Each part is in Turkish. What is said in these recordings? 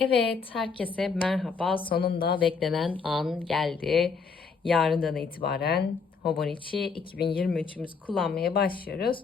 Evet, herkese merhaba. Sonunda beklenen an geldi. Yarından itibaren Hobonichi 2023'ümüzü kullanmaya başlıyoruz.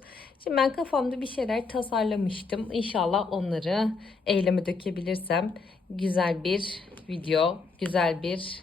Şimdi ben kafamda bir şeyler tasarlamıştım. İnşallah onları eyleme dökebilirsem güzel bir video, güzel bir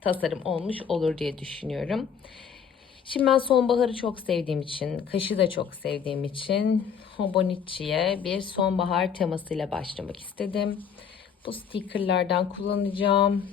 tasarım olmuş olur diye düşünüyorum. Şimdi ben sonbaharı çok sevdiğim için, kışı da çok sevdiğim için Hobonichi'ye bir sonbahar temasıyla başlamak istedim. Bu stickerlardan kullanacağım.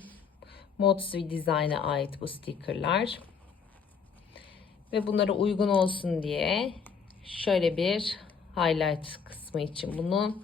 Motsui Design'a ait bu stickerlar. Ve bunlara uygun olsun diye şöyle bir highlight kısmı için bunu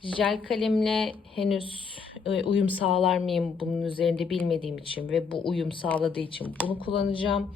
jel kalemle henüz e, uyum sağlar mıyım bunun üzerinde bilmediğim için ve bu uyum sağladığı için bunu kullanacağım.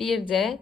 Bir de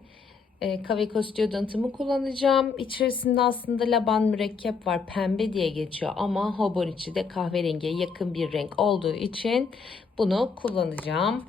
e, Kaveco Student'ımı kullanacağım. İçerisinde aslında laban mürekkep var. Pembe diye geçiyor ama Hobonichi de kahverengiye yakın bir renk olduğu için bunu kullanacağım.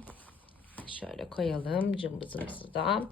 Şöyle koyalım cımbızımızı da.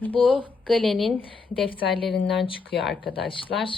Bu Galen'in defterlerinden çıkıyor arkadaşlar.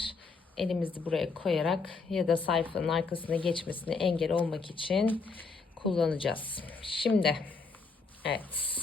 Elimizi buraya koyarak ya da sayfanın arkasına geçmesine engel olmak için kullanacağız. Şimdi evet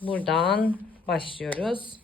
buradan başlıyoruz.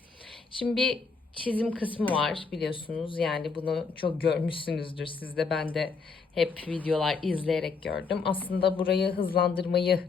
Şimdi bir çizim kısmı var biliyorsunuz. Yani bunu çok görmüşsünüzdür siz de. Ben de hep videolar izleyerek gördüm. Aslında burayı hızlandırmayı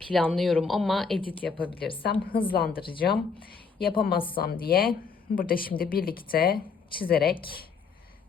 planlıyorum ama edit yapabilirsem hızlandıracağım. Yapamazsam diye burada şimdi birlikte çizerek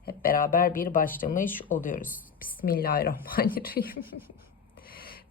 hep beraber bir başlamış oluyoruz. Bismillahirrahmanirrahim.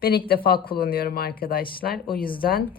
ben ilk defa kullanıyorum arkadaşlar. O yüzden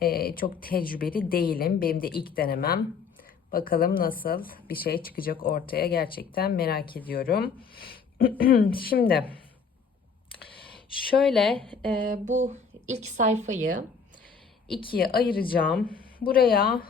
e, çok tecrübeli değilim. Benim de ilk denemem. Bakalım nasıl bir şey çıkacak ortaya. Gerçekten merak ediyorum. Şimdi şöyle e, bu ilk sayfayı ikiye ayıracağım. Buraya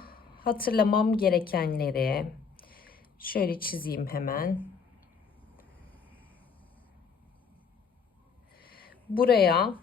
hatırlamam gerekenleri şöyle çizeyim hemen. Buraya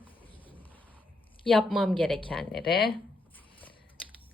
yapmam gerekenleri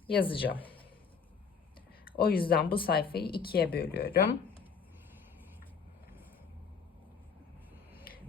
yazacağım. O yüzden bu sayfayı ikiye bölüyorum.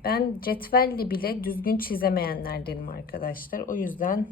Ben cetvelle bile düzgün çizemeyenlerdenim arkadaşlar. O yüzden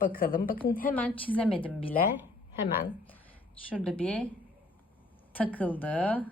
bakalım. Bakın hemen çizemedim bile. Hemen şurada bir takıldı.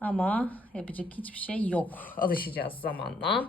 Ama yapacak hiçbir şey yok. Alışacağız zamanla.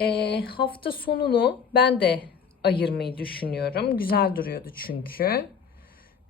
E, hafta sonunu ben de ayırmayı düşünüyorum. Güzel duruyordu çünkü.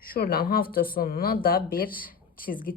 Şuradan hafta sonuna da bir çizgi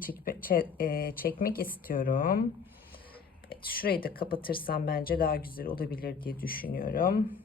e, çekmek istiyorum. Evet, şurayı da kapatırsam bence daha güzel olabilir diye düşünüyorum.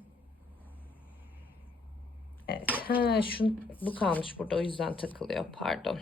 Evet. Ha, şu, bu kalmış burada o yüzden takılıyor. Pardon.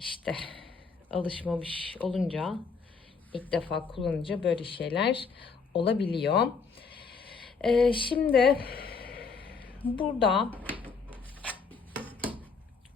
İşte alışmamış olunca ilk defa kullanınca böyle şeyler olabiliyor. Ee, şimdi burada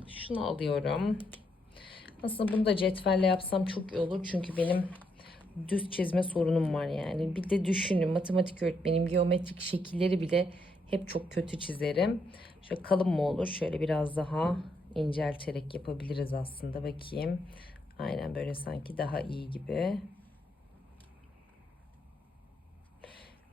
şunu alıyorum. Aslında bunu da cetvelle yapsam çok iyi olur. Çünkü benim düz çizme sorunum var yani. Bir de düşünün matematik öğretmenim geometrik şekilleri bile hep çok kötü çizerim. Şöyle kalın mı olur? Şöyle biraz daha incelterek yapabiliriz aslında. Bakayım. Aynen böyle sanki daha iyi gibi.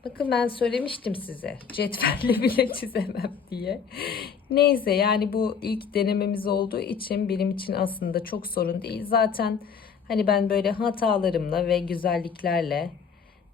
Bakın ben söylemiştim size cetvelle bile çizemem diye. Neyse yani bu ilk denememiz olduğu için benim için aslında çok sorun değil. Zaten hani ben böyle hatalarımla ve güzelliklerle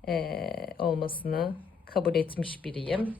e, olmasını kabul etmiş biriyim.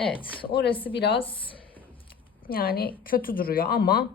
Evet orası biraz yani kötü duruyor ama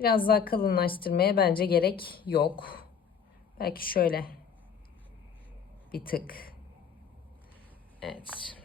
Biraz daha kalınlaştırmaya bence gerek yok. Belki şöyle bir tık. Evet.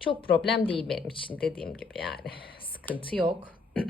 Çok problem değil benim için dediğim gibi yani. Sıkıntı yok.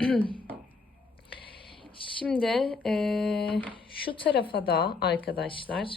Şimdi e, şu tarafa da arkadaşlar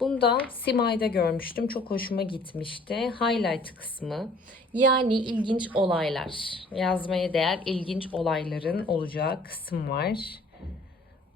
Bunda Simay'da görmüştüm. Çok hoşuma gitmişti. Highlight kısmı. Yani ilginç olaylar. Yazmaya değer ilginç olayların olacağı kısım var.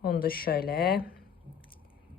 Onu da şöyle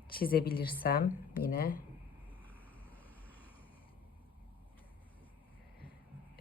çizebilirsem yine.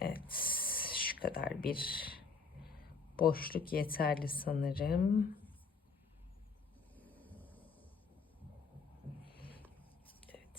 Evet. kadar bir boşluk yeterli sanırım.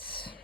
Evet.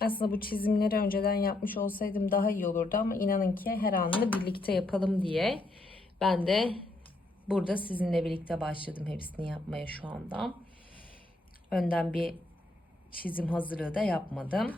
Aslında bu çizimleri önceden yapmış olsaydım daha iyi olurdu ama inanın ki her anını birlikte yapalım diye ben de burada sizinle birlikte başladım hepsini yapmaya şu anda. Önden bir çizim hazırlığı da yapmadım.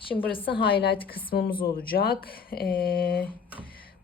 Şimdi burası highlight kısmımız olacak. Ee,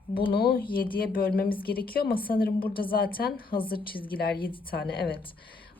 bunu 7'ye bölmemiz gerekiyor ama sanırım burada zaten hazır çizgiler 7 tane evet.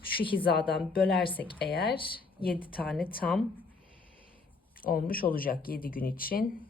Şu hizadan bölersek eğer 7 tane tam olmuş olacak 7 gün için.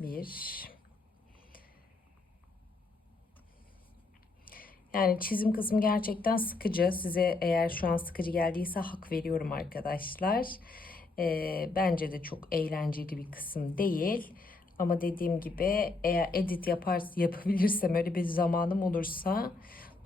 1 Yani çizim kısmı gerçekten sıkıcı. Size eğer şu an sıkıcı geldiyse hak veriyorum arkadaşlar. Ee, bence de çok eğlenceli bir kısım değil. Ama dediğim gibi eğer edit yapar, yapabilirsem öyle bir zamanım olursa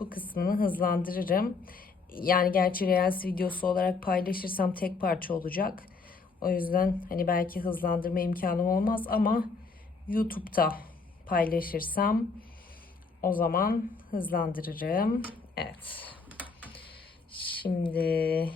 bu kısmını hızlandırırım. Yani gerçi Reels videosu olarak paylaşırsam tek parça olacak. O yüzden hani belki hızlandırma imkanım olmaz ama YouTube'da paylaşırsam o zaman hızlandırırım. Evet. Şimdi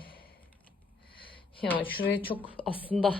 ya şuraya çok aslında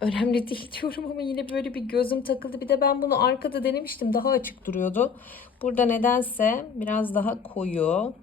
önemli değil diyorum ama yine böyle bir gözüm takıldı. Bir de ben bunu arkada denemiştim. Daha açık duruyordu. Burada nedense biraz daha koyu.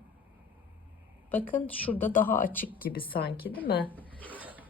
Bakın şurada daha açık gibi sanki değil mi?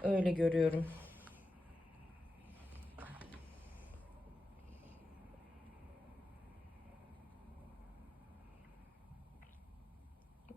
Öyle görüyorum.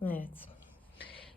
Evet.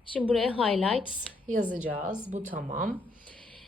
Şimdi buraya highlights yazacağız. Bu tamam.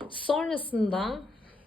Sonrasında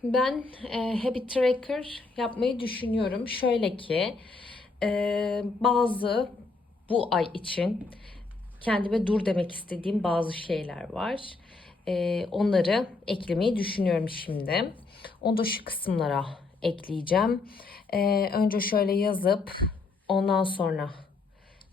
ben e, habit tracker yapmayı düşünüyorum. Şöyle ki e, bazı bu ay için kendime dur demek istediğim bazı şeyler var. E, onları eklemeyi düşünüyorum şimdi. Onu da şu kısımlara ekleyeceğim. E, önce şöyle yazıp ondan sonra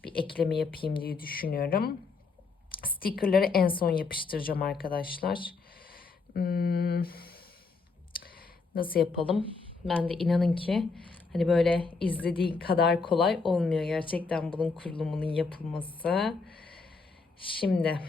bir ekleme yapayım diye düşünüyorum. Stickerları en son yapıştıracağım arkadaşlar. Hmm, nasıl yapalım? Ben de inanın ki hani böyle izlediği kadar kolay olmuyor gerçekten bunun kurulumunun yapılması. Şimdi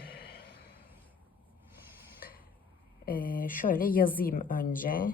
e, şöyle yazayım önce.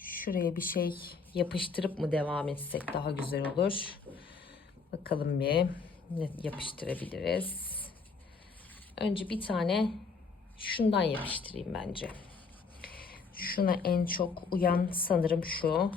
Şuraya bir şey yapıştırıp mı devam etsek daha güzel olur. Bakalım bir ne yapıştırabiliriz. Önce bir tane şundan yapıştırayım bence. Şuna en çok uyan sanırım şu.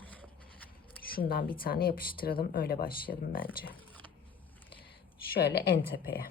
Şundan bir tane yapıştıralım. Öyle başlayalım bence. Şöyle en tepeye.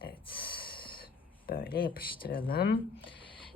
Evet. Böyle yapıştıralım.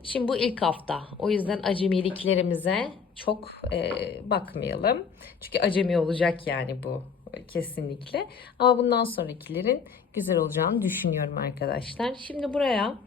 Şimdi bu ilk hafta. O yüzden acemiliklerimize çok e, bakmayalım. Çünkü acemi olacak yani bu kesinlikle. Ama bundan sonrakilerin güzel olacağını düşünüyorum arkadaşlar. Şimdi buraya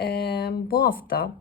e, bu hafta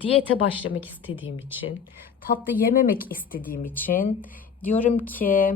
diyete başlamak istediğim için, tatlı yememek istediğim için diyorum ki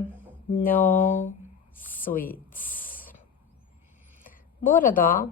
no sweets. Bu arada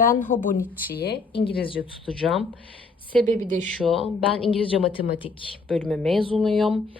ben Hobonichi'yi İngilizce tutacağım. Sebebi de şu. Ben İngilizce matematik bölümü mezunuyum.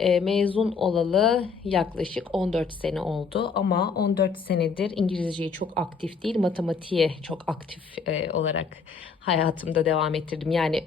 E, mezun olalı yaklaşık 14 sene oldu ama 14 senedir İngilizceyi çok aktif değil matematiğe çok aktif e, olarak hayatımda devam ettirdim. Yani e,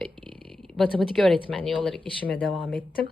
matematik öğretmenliği olarak işime devam ettim.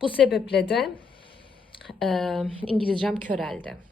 Bu sebeple de e, İngilizcem köreldi.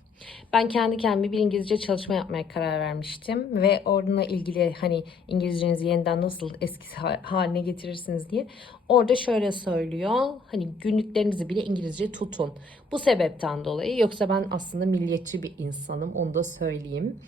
Ben kendi kendime bir İngilizce çalışma yapmaya karar vermiştim ve onunla ilgili hani İngilizcenizi yeniden nasıl eski haline getirirsiniz diye orada şöyle söylüyor. Hani günlüklerinizi bile İngilizce tutun. Bu sebepten dolayı yoksa ben aslında milliyetçi bir insanım onu da söyleyeyim.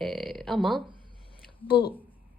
Ee, ama bu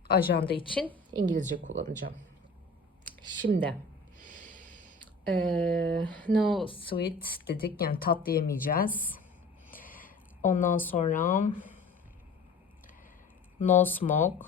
ajanda için İngilizce kullanacağım. Şimdi ee, no sweet dedik yani tatlı yemeyeceğiz. Ondan sonra no smoke.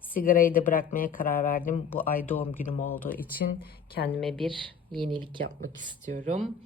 Sigarayı da bırakmaya karar verdim. Bu ay doğum günüm olduğu için kendime bir yenilik yapmak istiyorum.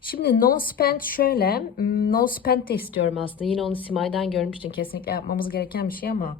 Şimdi no spend şöyle. No spend de istiyorum aslında. Yine onu Simay'dan görmüştüm. Kesinlikle yapmamız gereken bir şey ama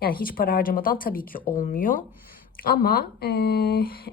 Yani hiç para harcamadan tabii ki olmuyor. Ama e,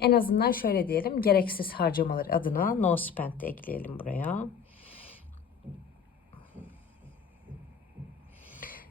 en azından şöyle diyelim gereksiz harcamalar adına no spend de ekleyelim buraya.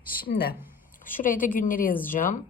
Şimdi şuraya da günleri yazacağım.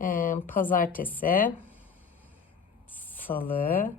E, pazartesi, salı,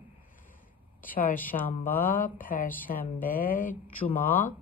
çarşamba, perşembe, cuma,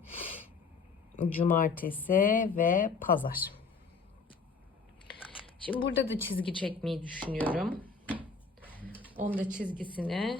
cumartesi ve pazar. Şimdi burada da çizgi çekmeyi düşünüyorum. Onda çizgisini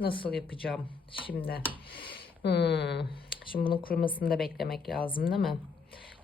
nasıl yapacağım şimdi? Hmm. Şimdi bunun kurumasını da beklemek lazım değil mi?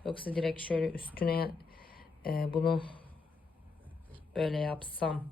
Yoksa direkt şöyle üstüne e, bunu böyle yapsam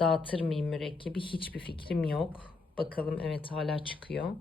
dağıtır mıyım mürekkebi? Hiçbir fikrim yok. Bakalım evet hala çıkıyor.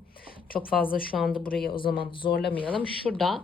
Çok fazla şu anda burayı o zaman zorlamayalım. Şurada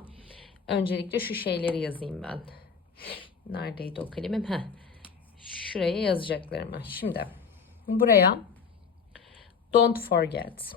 öncelikle şu şeyleri yazayım ben. Neredeydi o kalemim? Heh. Şuraya yazacaklarımı. Şimdi buraya don't forget.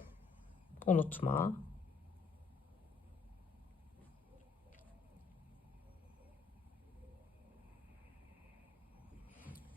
Unutma.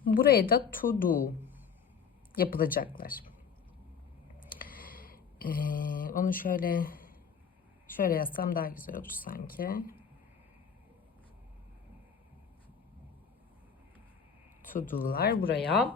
Buraya da to do yapılacaklar. Ee, onu şöyle şöyle yazsam daha güzel olur sanki. To do'lar buraya.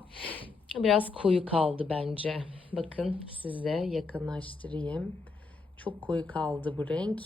Biraz koyu kaldı bence. Bakın size yakınlaştırayım. Çok koyu kaldı bu renk.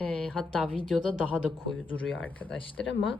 Ee, hatta videoda daha da koyu duruyor arkadaşlar ama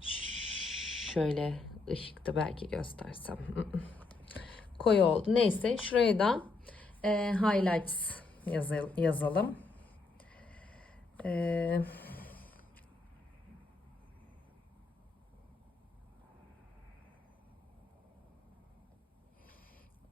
şöyle ışıkta belki göstersem. koyu oldu. Neyse şuraya da e, highlights yazal yazalım. E,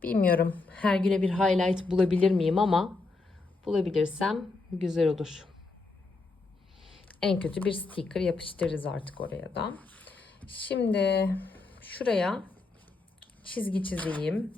bilmiyorum her güne bir highlight bulabilir miyim ama bulabilirsem güzel olur. En kötü bir sticker yapıştırırız artık oraya da. Şimdi şuraya çizgi çizeyim.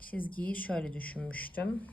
Çizgiyi şöyle düşünmüştüm.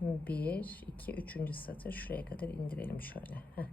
Bir, iki, üçüncü satır. Şuraya kadar indirelim şöyle. Heh.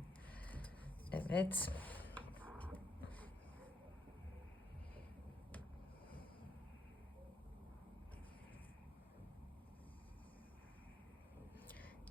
Evet.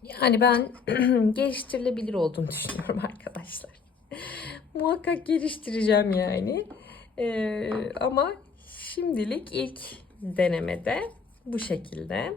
Yani ben geliştirilebilir olduğunu düşünüyorum arkadaşlar. Muhakkak geliştireceğim yani. Ee, ama şimdilik ilk denemede bu şekilde.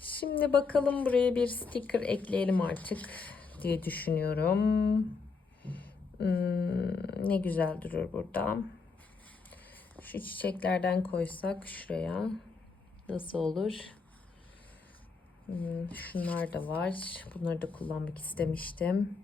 Şimdi bakalım buraya bir sticker ekleyelim artık diye düşünüyorum. Hmm, ne güzel durur burada. Şu çiçeklerden koysak şuraya nasıl olur? Hmm, şunlar da var. Bunları da kullanmak istemiştim.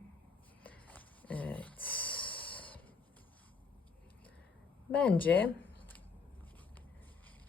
Evet. Bence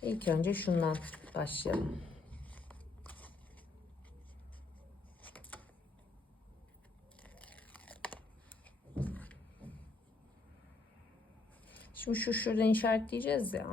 ilk önce şundan başlayalım. Şimdi şu şuradan işaretleyeceğiz ya.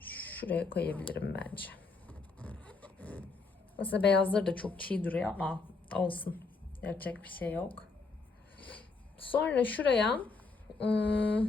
Şuraya koyabilirim bence. Aslında beyazları da çok çiğ duruyor ama olsun. Yapacak bir şey yok. Sonra şuraya ıı,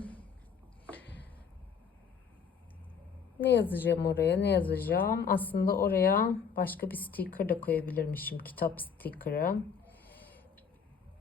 ne yazacağım oraya? Ne yazacağım? Aslında oraya başka bir sticker da koyabilirmişim. Kitap sticker'ı.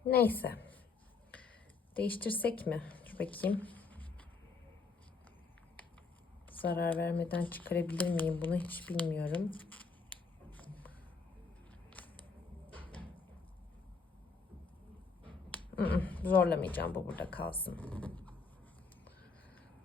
Neyse. Değiştirsek mi? Dur bakayım. Zarar vermeden çıkarabilir miyim bunu hiç bilmiyorum. Zorlamayacağım bu burada kalsın.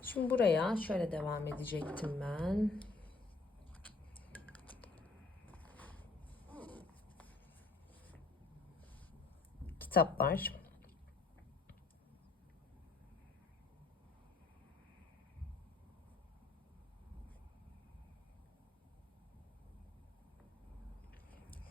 Şimdi buraya şöyle devam edecektim ben. Kitaplar.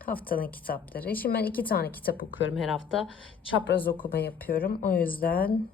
Haftanın kitapları. Şimdi ben iki tane kitap okuyorum her hafta. Çapraz okuma yapıyorum. O yüzden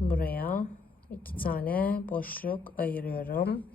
buraya iki tane boşluk ayırıyorum.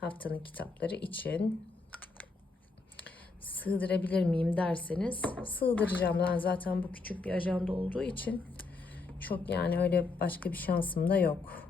Haftanın kitapları için. sığdırabilir miyim derseniz sığdıracağım. Ben zaten bu küçük bir ajanda olduğu için çok yani öyle başka bir şansım da yok.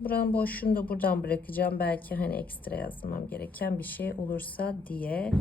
Buranın boşluğunu da buradan bırakacağım. Belki hani ekstra yazmam gereken bir şey olursa diye.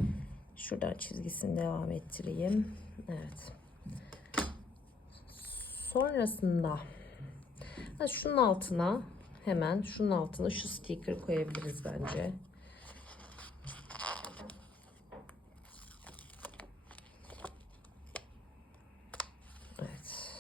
Şuradan çizgisini devam ettireyim. Evet. Sonrasında ha, şunun altına hemen şunun altına şu sticker koyabiliriz bence. Evet.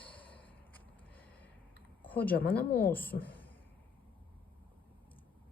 Kocaman ama olsun.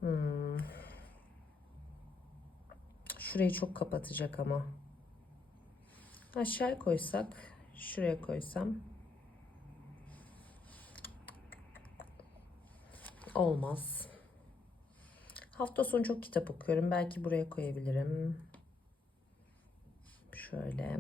Hmm. Şurayı çok kapatacak ama. Aşağıya koysak, şuraya koysam olmaz. Hafta sonu çok kitap okuyorum. Belki buraya koyabilirim. Şöyle.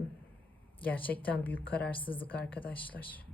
Gerçekten büyük kararsızlık arkadaşlar.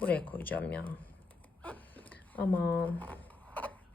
Buraya koyacağım ya. Ama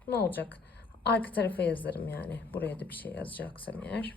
ne olacak? Arka tarafa yazarım yani. Buraya da bir şey yazacaksam eğer.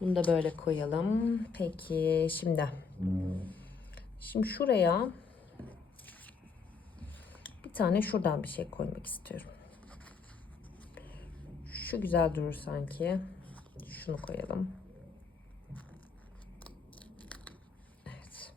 Bunu da böyle koyalım. Peki şimdi. Şimdi şuraya bir tane şuradan bir şey koymak istiyorum. Şu güzel durur sanki. Şunu koyalım. Evet.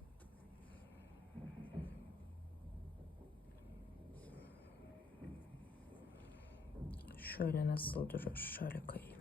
Şöyle nasıl durur? Şöyle koyayım.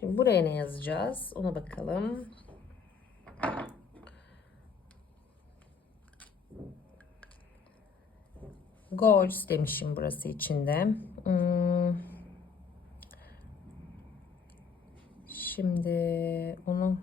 Şimdi buraya ne yazacağız? Ona bakalım. Goals demişim burası içinde. Hmm. Şimdi onu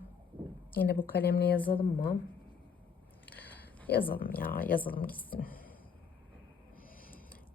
yine bu kalemle yazalım mı? Yazalım ya, yazalım gitsin.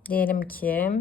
Diyelim ki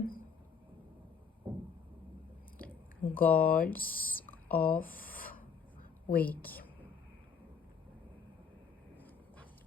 goals of week.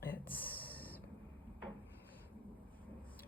Evet.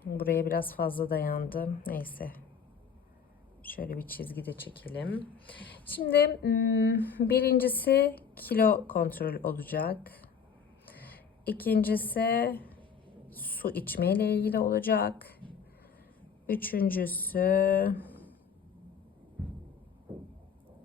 Buraya biraz fazla dayandı. Neyse. Şöyle bir çizgi de çekelim. Şimdi hmm, birincisi kilo kontrol olacak. İkincisi su içme ile ilgili olacak. Üçüncüsü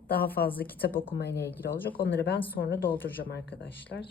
daha fazla kitap okuma ile ilgili olacak. Onları ben sonra dolduracağım arkadaşlar.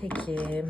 Peki.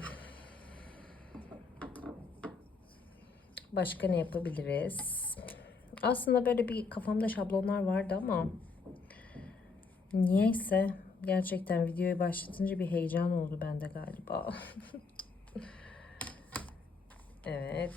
Başka ne yapabiliriz? Aslında böyle bir kafamda şablonlar vardı ama niyeyse gerçekten videoyu başlatınca bir heyecan oldu bende galiba. evet.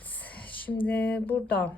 Şimdi burada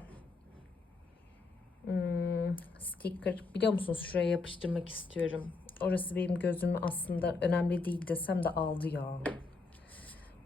hmm, sticker biliyor musunuz şuraya yapıştırmak istiyorum. Orası benim gözümü aslında önemli değil desem de aldı ya.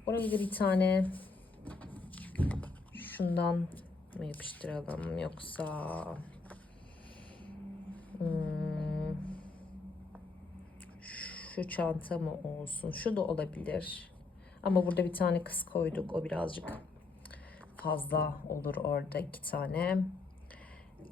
Oraya da bir tane şundan mı yapıştıralım yoksa hmm, şu çanta mı olsun? Şu da olabilir. Ama burada bir tane kız koyduk. O birazcık fazla olur orada. iki tane.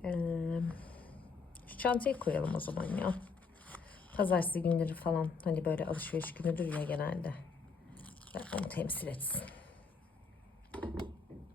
Ee, şu çantayı koyalım o zaman ya. Pazartesi günleri falan hani böyle alışveriş günüdür ya genelde. Ben onu temsil etsin.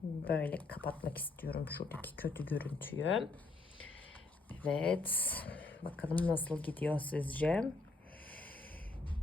Böyle kapatmak istiyorum şuradaki kötü görüntüyü. Evet. Bakalım nasıl gidiyor sizce?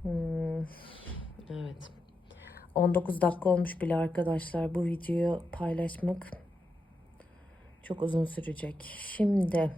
Hmm, evet. 19 dakika olmuş bile arkadaşlar. Bu videoyu paylaşmak çok uzun sürecek. Şimdi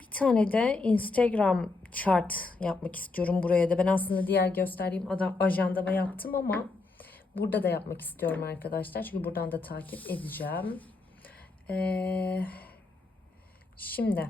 bir tane de Instagram chart yapmak istiyorum buraya da. Ben aslında diğer gösterdiğim ajandama yaptım ama burada da yapmak istiyorum arkadaşlar. Çünkü buradan da takip edeceğim. Ee, şimdi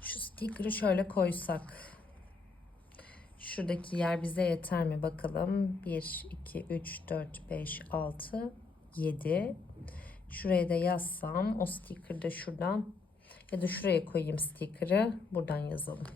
şu sticker'ı şöyle koysak. Şuradaki yer bize yeter mi bakalım. 1, 2, 3, 4, 5, 6, 7. Şuraya da yazsam o sticker'ı da şuradan ya da şuraya koyayım sticker'ı buradan yazalım.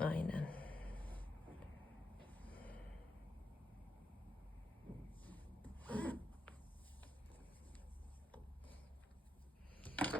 Aynen.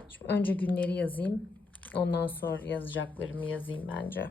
Şimdi önce günleri yazayım. Ondan sonra yazacaklarımı yazayım bence.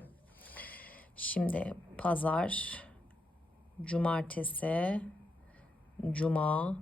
Şimdi pazar, cumartesi, cuma,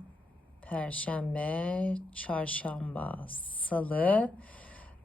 perşembe, çarşamba, salı,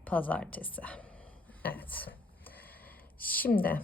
pazartesi. Evet. Şimdi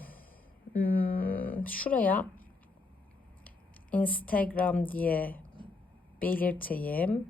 hmm, şuraya Instagram diye belirteyim.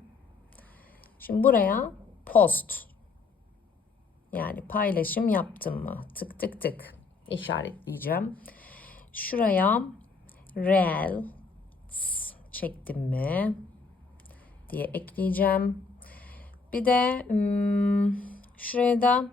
Şimdi buraya post yani paylaşım yaptım mı? Tık tık tık işaretleyeceğim. Şuraya reel çektim mi diye ekleyeceğim. Bir de hmm, şuraya da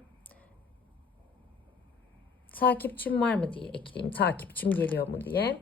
takipçim var mı diye ekleyeyim. Takipçim geliyor mu diye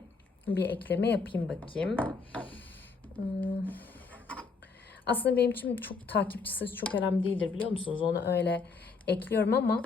bir ekleme yapayım bakayım. Hmm. Aslında benim için çok takipçi sayısı çok önemli değildir biliyor musunuz? Onu öyle ekliyorum ama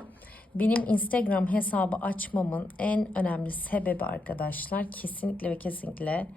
benim Instagram hesabı açmamın en önemli sebebi arkadaşlar kesinlikle ve kesinlikle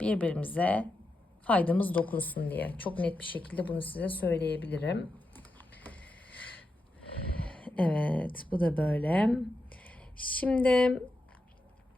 birbirimize faydamız dokunsun diye. Çok net bir şekilde bunu size söyleyebilirim. Evet bu da böyle. Şimdi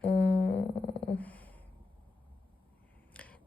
hmm,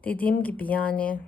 dediğim gibi yani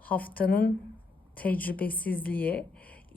haftanın tecrübesizliği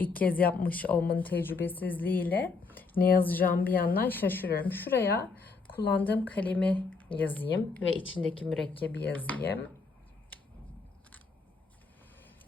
ilk kez yapmış olmanın tecrübesizliğiyle ne yazacağım bir yandan şaşırıyorum. Şuraya kullandığım kalemi yazayım ve içindeki mürekkebi yazayım.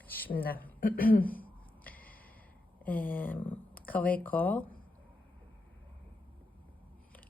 Şimdi e, Kaweco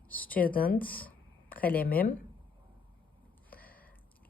Student kalemim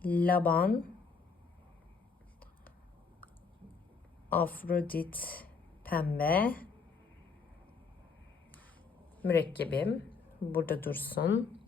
Laban Afrodit pembe mürekkebim burada dursun.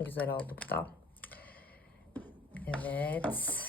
Güzel oldu bu da. Evet.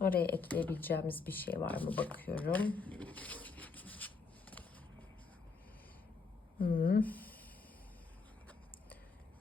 Oraya ekleyebileceğimiz bir şey var mı bakıyorum. Hmm.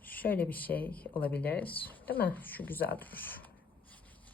Şöyle bir şey olabilir. Değil mi? Şu güzel durur.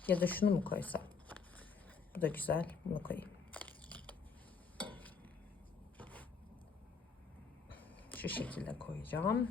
Ya da şunu mu koysam? Bu da güzel. Bunu koyayım. Şu şekilde koyacağım.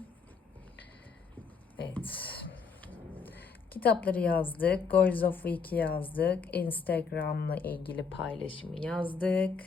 Evet. Kitapları yazdık. Goals of Week'i yazdık. Instagram'la ilgili paylaşımı yazdık.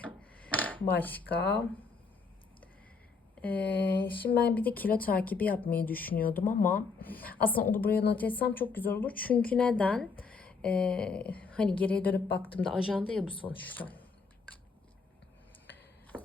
Başka. Ee, şimdi ben bir de kilo takibi yapmayı düşünüyordum ama aslında onu buraya not etsem çok güzel olur. Çünkü neden? Ee, hani geriye dönüp baktığımda ajanda ya bu sonuçta.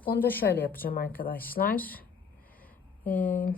Onu da şöyle yapacağım arkadaşlar. Ee,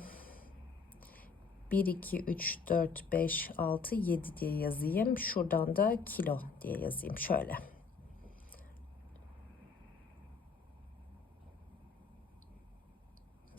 1, 2, 3, 4, 5, 6, 7 diye yazayım. Şuradan da kilo diye yazayım. Şöyle.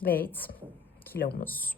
Weight kilomuz.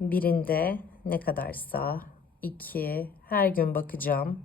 Birinde ne kadarsa 2 her gün bakacağım.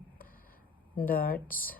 4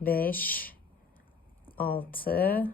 5 6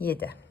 7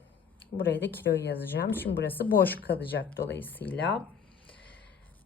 Buraya da kiloyu yazacağım. Şimdi burası boş kalacak dolayısıyla.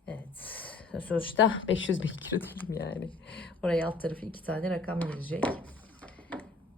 Evet. Sonuçta 500 bin kilo değilim yani. Oraya alt tarafı iki tane rakam gelecek.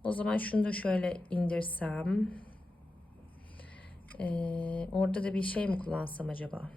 O zaman şunu da şöyle indirsem. Ee, orada da bir şey mi kullansam acaba?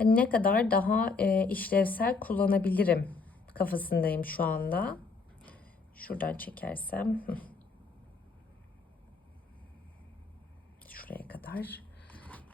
hani ne kadar daha e, işlevsel kullanabilirim kafasındayım şu anda. Şuradan çekersem. Şuraya kadar.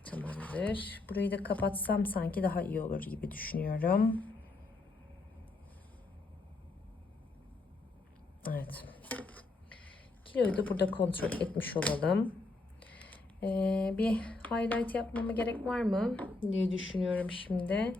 Tamamdır. Burayı da kapatsam sanki daha iyi olur gibi düşünüyorum. Evet. Kiloyu da burada kontrol etmiş olalım. Ee, bir highlight yapmama gerek var mı diye düşünüyorum şimdi.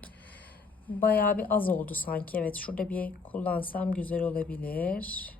Bayağı bir az oldu sanki. Evet şurada bir kullansam güzel olabilir.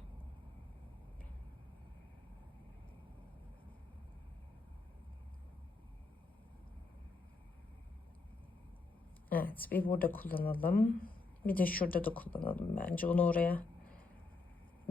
Evet bir burada kullanalım. Bir de şurada da kullanalım bence. Onu oraya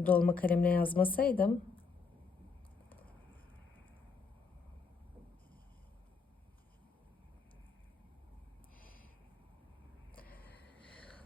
dolma kalemle yazmasaydım.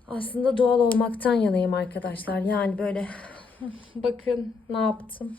Aslında doğal olmaktan yanayım arkadaşlar. Yani böyle bakın ne yaptım.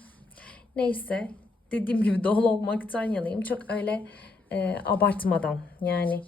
Neyse dediğim gibi doğal olmaktan yanayım. Çok öyle e, abartmadan yani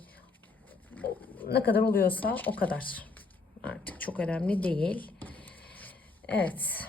ne kadar oluyorsa o kadar. Artık çok önemli değil. Evet.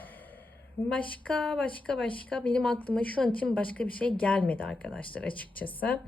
Başka başka başka benim aklıma şu an için başka bir şey gelmedi arkadaşlar açıkçası.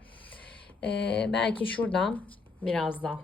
Ee, belki şuradan biraz daha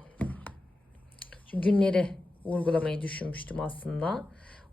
günleri vurgulamayı düşünmüştüm aslında.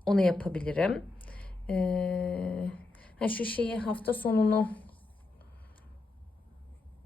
Onu yapabilirim. Ee, şu şeyi hafta sonunu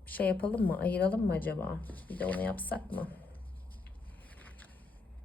şey yapalım mı? Ayıralım mı acaba? Bir de onu yapsak mı?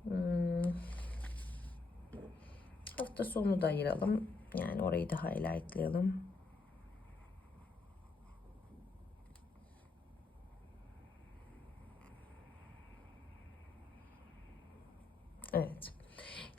Hmm. Hafta sonu da ayıralım. Yani orayı da highlightlayalım. Evet.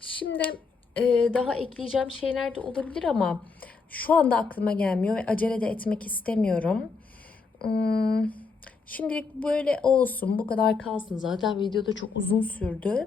Şimdi e, daha ekleyeceğim şeyler de olabilir ama şu anda aklıma gelmiyor ve acele de etmek istemiyorum. Hmm, şimdilik böyle olsun. Bu kadar kalsın. Zaten videoda çok uzun sürdü.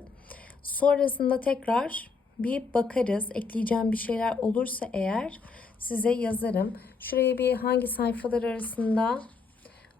Sonrasında tekrar bir bakarız. Ekleyeceğim bir şeyler olursa eğer size yazarım. Şuraya bir hangi sayfalar arasında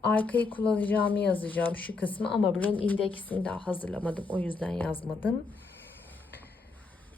arkayı kullanacağımı yazacağım şu kısmı ama buranın indeksini daha hazırlamadım. O yüzden yazmadım.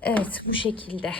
Evet bu şekilde.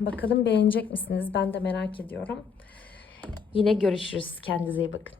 Bakalım beğenecek misiniz? Ben de merak ediyorum. Yine görüşürüz. Kendinize iyi bakın.